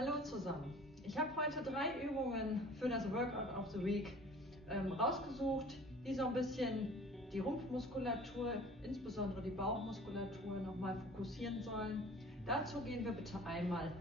Hallo zusammen. Ich habe heute drei Übungen für das Workout of the Week ähm, rausgesucht, die so ein bisschen die Rumpfmuskulatur, insbesondere die Bauchmuskulatur, nochmal fokussieren sollen. Dazu gehen wir bitte einmal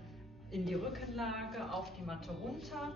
in die Rückenlage auf die Matte runter,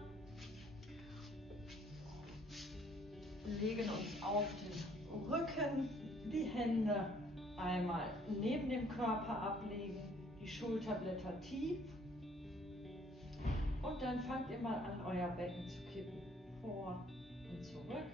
legen uns auf den Rücken, die Hände einmal neben dem Körper ablegen, die Schulterblätter tief und dann fangt ihr mal an, euer Becken zu kippen. Vor und zurück.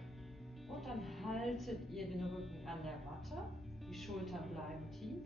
Und dann haltet ihr den Rücken an der Matte. Die Schultern bleiben tief.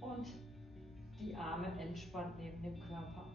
Und die Arme entspannt neben dem Körper.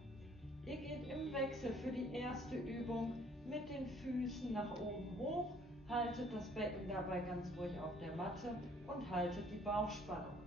Ihr geht im Wechsel für die erste Übung mit den Füßen nach oben hoch, haltet das Becken dabei ganz ruhig auf der Matte und haltet die Bauchspannung.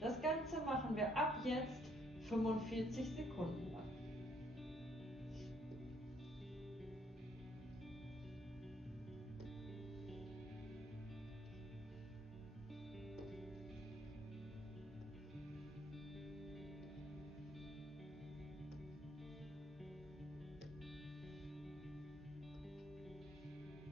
Das Ganze machen wir ab jetzt 45 Sekunden.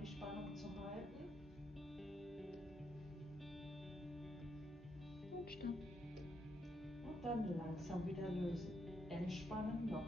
Die Spannung zu halten. Und stopp. Und dann langsam wieder lösen. Entspannen, locker.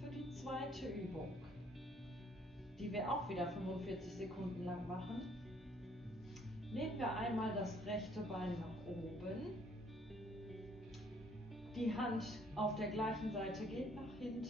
Für die zweite Übung, die wir auch wieder 45 Sekunden lang machen, nehmen wir einmal das rechte Bein nach oben. Die Hand auf der gleichen Seite geht nach hinten.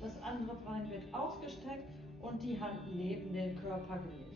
Das andere Bein wird ausgestreckt und die Hand neben den Körper gelegt.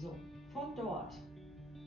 So, von dort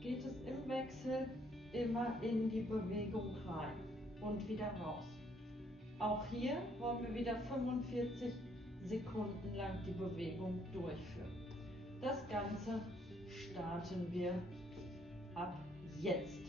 geht es im Wechsel immer in die Bewegung rein und wieder raus. Auch hier wollen wir wieder 45 Sekunden lang die Bewegung durchführen. Das Ganze starten wir ab jetzt.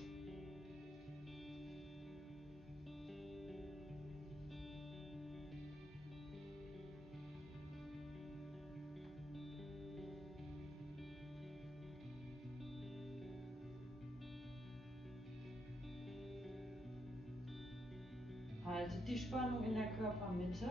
Haltet die Spannung in der Körpermitte.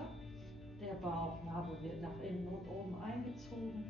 Der Bauchnabel wird nach innen und oben eingezogen.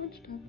Und stopp.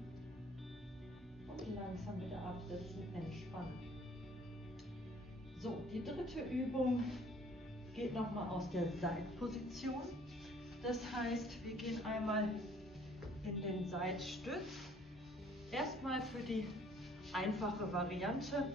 Und langsam wieder absetzen, entspannen. Dritte Übung geht nochmal aus der Seitposition. Das heißt, wir gehen einmal in den Seitstütz. Erstmal für die einfache Variante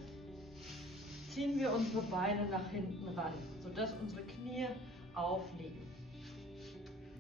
ziehen wir unsere Beine nach hinten ran, sodass unsere Knie aufliegen.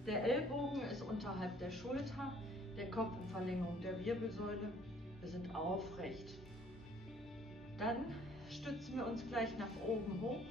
Der Ellbogen ist unterhalb der Schulter, der Kopf in Verlängerung der Wirbelsäule. Wir sind aufrecht. Dann stützen wir uns gleich nach oben hoch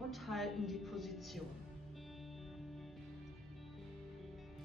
und halten die Position.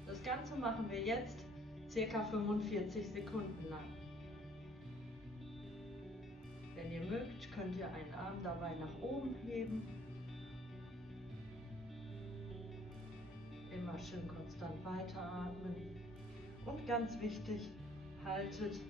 Das Ganze machen wir jetzt circa 45 Sekunden lang. Wenn ihr mögt, könnt ihr einen Arm dabei nach oben heben. Immer schön konstant weiteratmen. Und ganz wichtig, haltet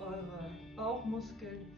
eure Bauchmuskeln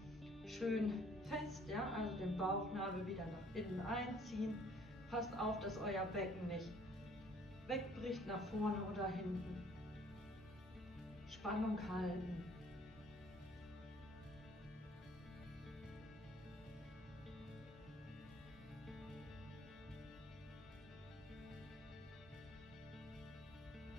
schön fest, ja, also den Bauchnabel wieder nach innen einziehen. Passt auf, dass euer Becken nicht wegbricht nach vorne oder hinten. Spannung halten.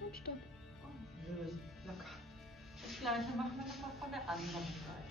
Und stopp. Und lösen. Locker. Das gleiche machen wir nochmal von der anderen Seite.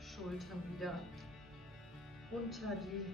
Schultern wieder unter die,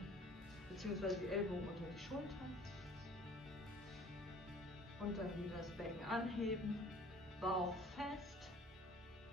beziehungsweise die Ellbogen unter die Schultern. Und dann wieder das Becken anheben, Bauch fest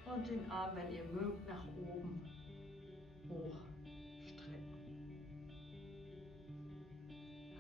und den Arm, wenn ihr mögt, nach oben hoch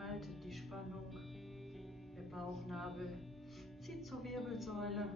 Haltet die Spannung, der Bauchnabel zieht zur Wirbelsäule.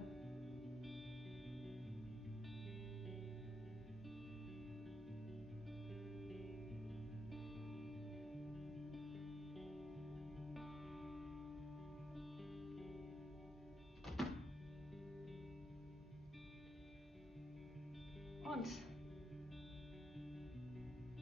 Und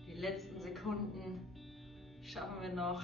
die letzten Sekunden schaffen wir noch.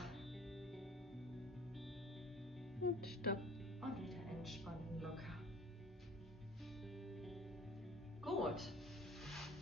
Und stopp. Und wieder entspannen locker. Gut.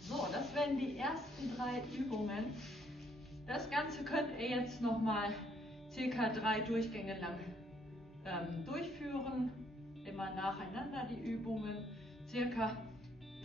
So, das wären die ersten drei Übungen. Das Ganze könnt ihr jetzt nochmal circa drei Durchgänge lang ähm, durchführen. Immer nacheinander die Übungen. Circa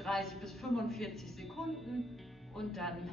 30 bis 45 Sekunden und dann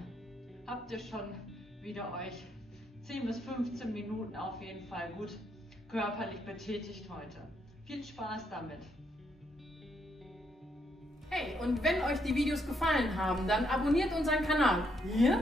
habt ihr schon wieder euch 10 bis 15 Minuten auf jeden Fall gut körperlich betätigt heute. Viel Spaß damit! Hey, und wenn euch die Videos gefallen haben, dann abonniert unseren Kanal. Hier,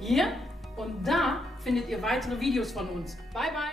hier und da findet ihr weitere Videos von uns. Bye, bye!